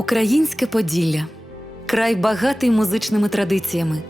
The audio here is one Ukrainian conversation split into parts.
Українське Поділля край багатий музичними традиціями.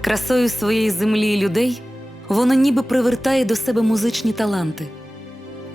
Красою своєї землі і людей воно ніби привертає до себе музичні таланти.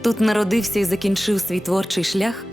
Тут народився і закінчив свій творчий шлях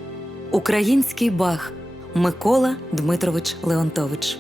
український баг Микола Дмитрович Леонтович.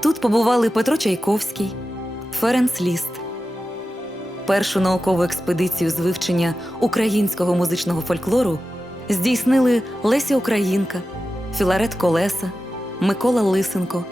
Тут побували Петро Чайковський, Ференц Ліст. Першу наукову експедицію з вивчення українського музичного фольклору здійснили Леся Українка, Філарет Колеса, Микола Лисенко.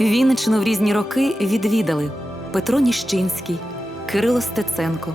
Вінниччину в різні роки відвідали Петро Ніщинський, Кирило Стеценко,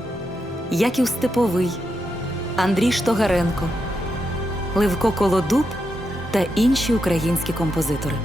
Яків Степовий, Андрій Штогаренко, Левко Колодуб та інші українські композитори.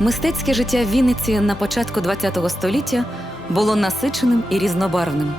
Мистецьке життя Вінниці на початку ХХ століття було насиченим і різнобарвним.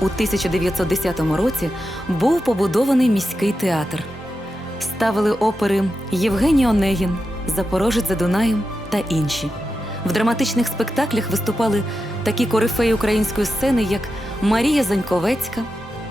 У 1910 році був побудований міський театр. Ставили опери Євгеній Онегін, Запорожець за Дунаєм та інші. В драматичних спектаклях виступали такі корифеї української сцени, як Марія Заньковецька,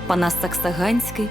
Панас Саксаганський,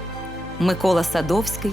Микола Садовський,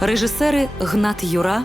режисери Гнат Юра,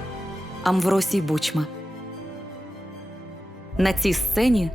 Амвросій Бучма. На цій сцені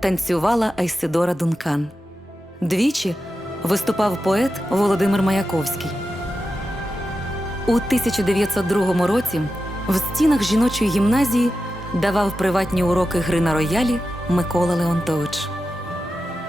танцювала Айсидора Дункан. Двічі виступав поет Володимир Маяковський. У 1902 році в стінах жіночої гімназії давав приватні уроки гри на роялі Микола Леонтович.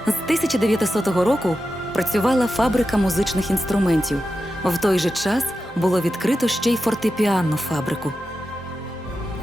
З 1900 року працювала фабрика музичних інструментів. В той же час було відкрито ще й фортепіанну фабрику.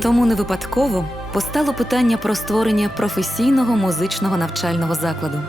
Тому не випадково постало питання про створення професійного музичного навчального закладу.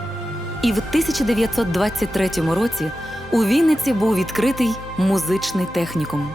І в 1923 році у Вінниці був відкритий музичний технікум.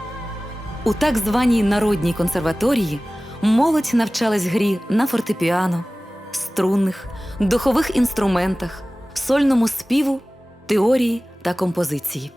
У так званій народній консерваторії молодь навчалась грі на фортепіано, струнних, духових інструментах, сольному співу, теорії та композиції.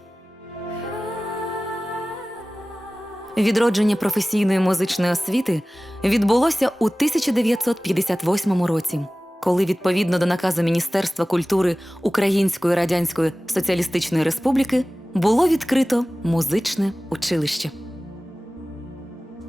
Відродження професійної музичної освіти відбулося у 1958 році, коли відповідно до наказу Міністерства культури Української Радянської Соціалістичної Республіки було відкрито музичне училище.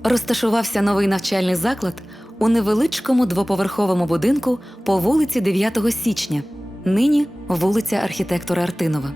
Розташувався новий навчальний заклад у невеличкому двоповерховому будинку по вулиці 9 січня, нині вулиця архітектора Артинова.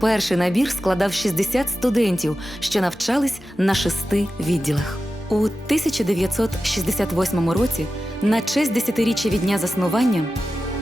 Перший набір складав 60 студентів, що навчались на шести відділах. У 1968 році, на честь десятиріччя від дня заснування,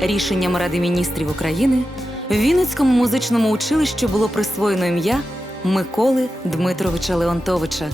рішенням Ради міністрів України в Вінницькому музичному училищу було присвоєно ім'я Миколи Дмитровича Леонтовича.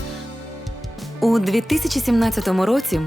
У 2017 році,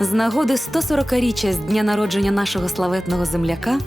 з нагоди 140-річчя з дня народження нашого славетного земляка,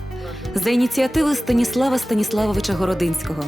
за ініціативи Станіслава Станіславовича Городинського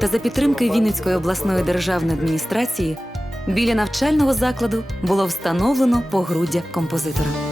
та за підтримки Вінницької обласної державної адміністрації біля навчального закладу було встановлено погруддя композитора.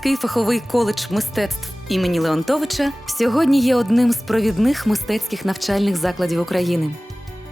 Вінницький фаховий коледж мистецтв імені Леонтовича сьогодні є одним з провідних мистецьких навчальних закладів України.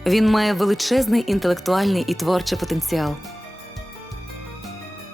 Він має величезний інтелектуальний і творчий потенціал.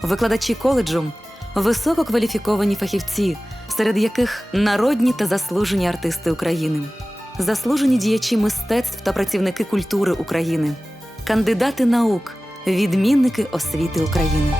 Викладачі коледжу висококваліфіковані фахівці, серед яких народні та заслужені артисти України, заслужені діячі мистецтв та працівники культури України, кандидати наук, відмінники освіти України.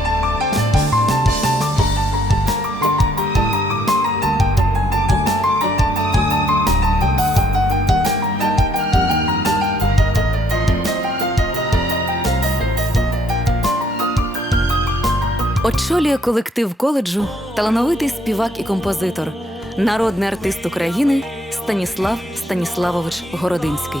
Очолює колектив коледжу талановитий співак і композитор, народний артист України Станіслав Станіславович Городинський.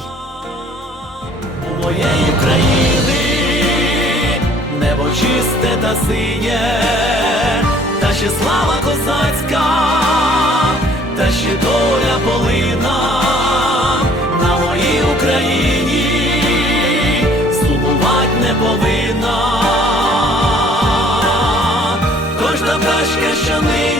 У моєї країни небо чисте та синє, та ще слава козацька, та ще доля полина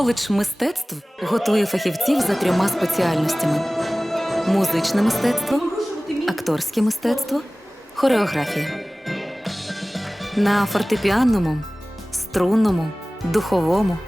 Коледж мистецтв готує фахівців за трьома спеціальностями: музичне мистецтво, акторське мистецтво, хореографія. На фортепіанному, струнному, духовому,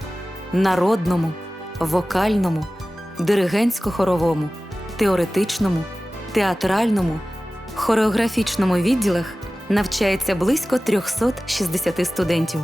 народному, вокальному, диригентсько-хоровому, теоретичному, театральному, хореографічному відділах навчається близько 360 студентів.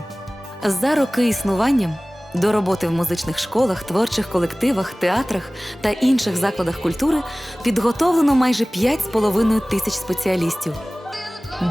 За роки існування до роботи в музичних школах, творчих колективах, театрах та інших закладах культури підготовлено майже 5,5 тисяч спеціалістів.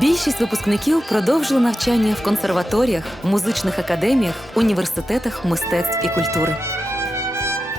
Більшість випускників продовжили навчання в консерваторіях, музичних академіях, університетах мистецтв і культури.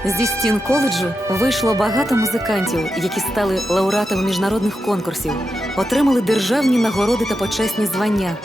Зі стін коледжу вийшло багато музикантів, які стали лауреатами міжнародних конкурсів, отримали державні нагороди та почесні звання,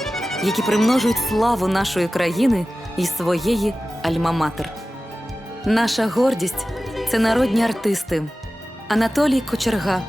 які примножують славу нашої країни і своєї альма-матер. Наша гордість це народні артисти Анатолій Кочерга,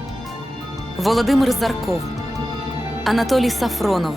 Володимир Зарков, Анатолій Сафронов,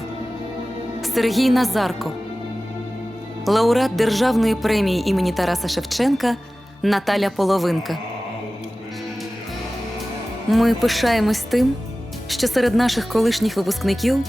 Сергій Назарко, лауреат Державної премії імені Тараса Шевченка Наталя Половинка. Ми пишаємось тим, що серед наших колишніх випускників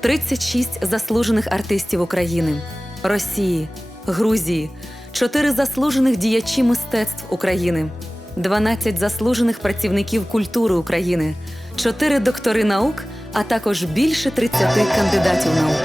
36 заслужених артистів України, Росії, Грузії, 4 заслужених діячі мистецтв України, 12 заслужених працівників культури України, 4 доктори наук, а також більше 30 кандидатів наук.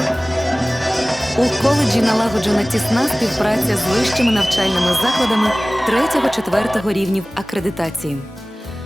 У коледжі налагоджена тісна співпраця з вищими навчальними закладами 3-4 рівнів акредитації.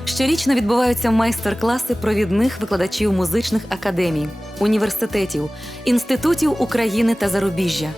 Щорічно відбуваються майстер-класи провідних викладачів музичних академій, університетів, інститутів України та зарубіжжя,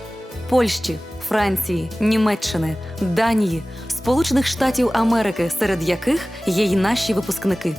Польщі, Франції, Німеччини, Данії, Сполучених Штатів Америки, серед яких є й наші випускники.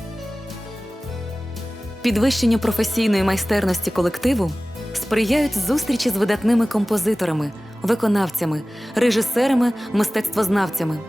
Підвищенню професійної майстерності колективу сприяють зустрічі з видатними композиторами, виконавцями, режисерами, мистецтвознавцями.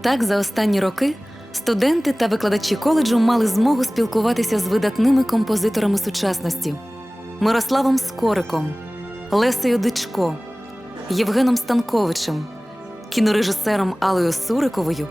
Так, за останні роки студенти та викладачі коледжу мали змогу спілкуватися з видатними композиторами сучасності Мирославом Скориком, Лесею Дичко, Євгеном Станковичем, кінорежисером Алею Суриковою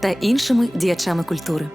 та іншими діячами культури.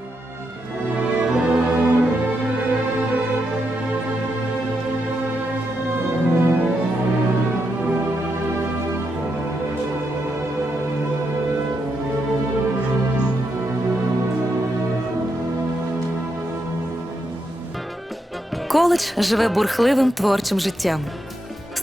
Коледж живе бурхливим творчим життям.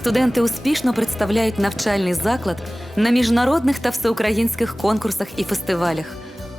Студенти успішно представляють навчальний заклад на міжнародних та всеукраїнських конкурсах і фестивалях.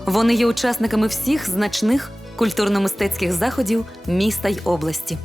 Вони є учасниками всіх значних культурно-мистецьких заходів міста й області.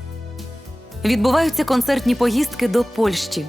Відбуваються концертні поїздки до Польщі,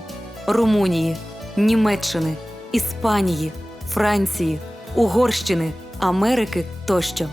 Румунії, Німеччини, Іспанії, Франції, Угорщини, Америки тощо.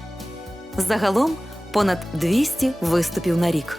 Загалом понад 200 виступів на рік.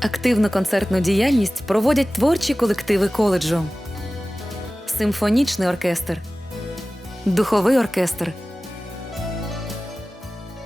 Активну концертну діяльність проводять творчі колективи коледжу, симфонічний оркестр, духовий оркестр,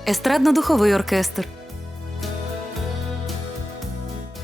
естрадно-духовий оркестр,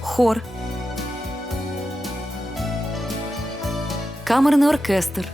хор, камерний оркестр.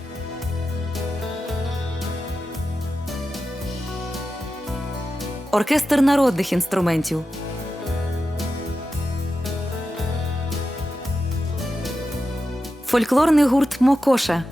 Оркестр народних інструментів. Фольклорний гурт Мокоша.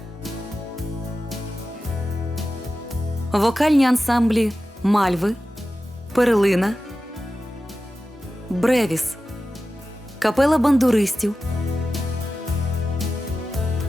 Вокальні ансамблі Мальви, Перлина, Бревіс, Капела бандуристів,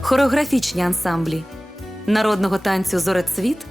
хореографічні ансамблі народного танцю Зорецвіт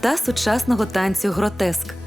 та сучасного танцю Гротеск.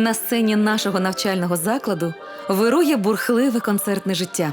На сцені нашого навчального закладу вирує бурхливе концертне життя.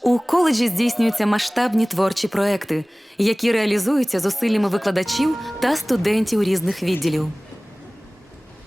У коледжі здійснюються масштабні творчі проекти, які реалізуються зусиллями викладачів та студентів різних відділів.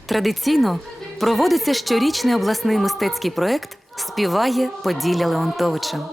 Традиційно проводиться щорічний обласний мистецький проект Співає Поділля Леонтовича.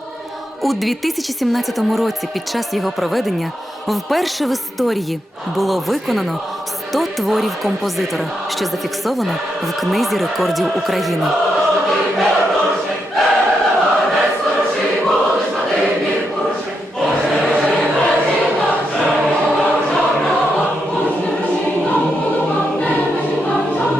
У 2017 році під час його проведення вперше в історії було виконано 100 творів композитора, що зафіксовано в книзі рекордів України.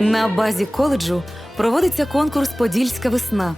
На базі коледжу проводиться конкурс Подільська весна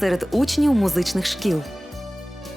серед учнів музичних шкіл.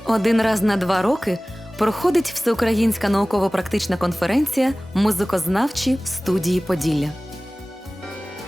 Один раз на два роки проходить всеукраїнська науково-практична конференція Музикознавчі студії Поділля.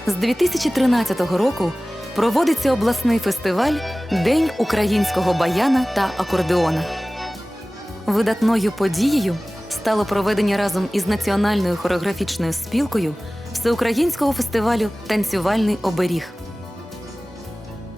З 2013 року проводиться обласний фестиваль День українського баяна та акордеона. Видатною подією стало проведення разом із Національною хореографічною спілкою всеукраїнського фестивалю Танцювальний оберіг.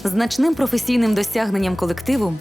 Значним професійним досягненням колективу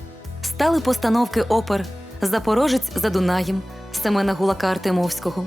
стали постановки опер Запорожець за Дунаєм Семена Гулака Артемовського,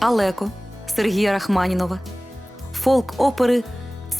Алеко Сергія Рахманінова, фолк-опери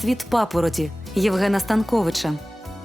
Цвіт папороті Євгена Станковича,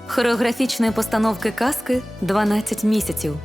хореографічної постановки казки «12 місяців.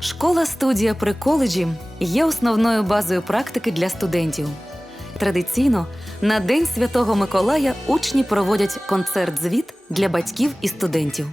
Школа студія при коледжі є основною базою практики для студентів. Традиційно на День Святого Миколая учні проводять концерт-звіт для батьків і студентів.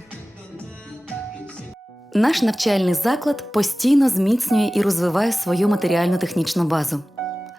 Наш навчальний заклад постійно зміцнює і розвиває свою матеріально-технічну базу.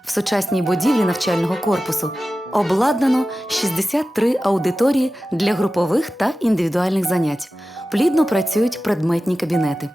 В сучасній будівлі навчального корпусу обладнано 63 аудиторії для групових та індивідуальних занять. Плідно працюють предметні кабінети.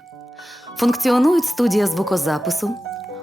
Функціонують студія звукозапису,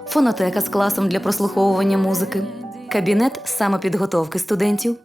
фонотека з класом для прослуховування музики, кабінет самопідготовки студентів,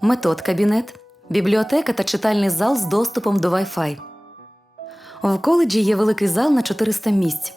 метод-кабінет, бібліотека та читальний зал з доступом до Wi-Fi. В коледжі є великий зал на 400 місць,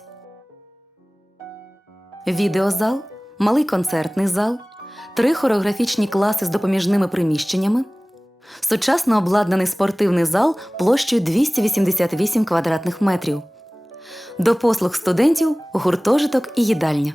відеозал, малий концертний зал, три хореографічні класи з допоміжними приміщеннями, сучасно обладнаний спортивний зал площею 288 квадратних метрів. До послуг студентів гуртожиток і їдальня.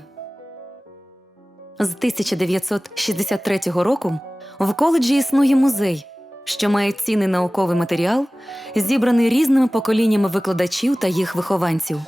З 1963 року в коледжі існує музей, що має цінний науковий матеріал, зібраний різними поколіннями викладачів та їх вихованців.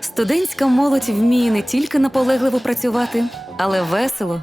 Студентська молодь вміє не тільки наполегливо працювати, але весело,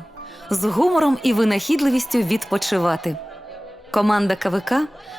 з гумором і винахідливістю відпочивати. Команда КВК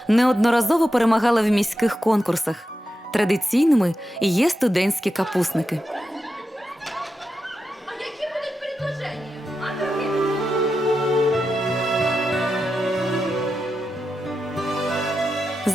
неодноразово перемагала в міських конкурсах. Традиційними є студентські капусники.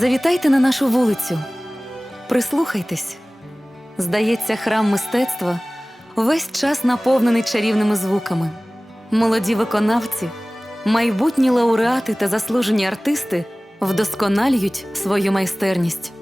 Завітайте на нашу вулицю, прислухайтесь. Здається, храм мистецтва весь час наповнений чарівними звуками. Молоді виконавці, майбутні лауреати та заслужені артисти вдосконалюють свою майстерність.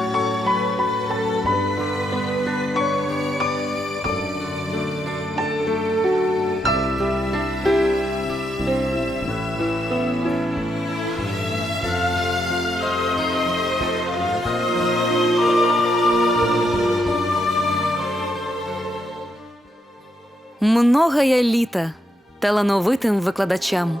Многая літа талановитим викладачам,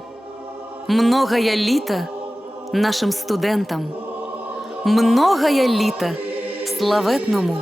многая літа нашим студентам, многая літа славетному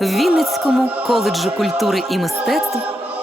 Вінницькому коледжу культури і мистецтв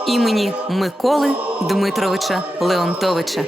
імені Миколи Дмитровича Леонтовича.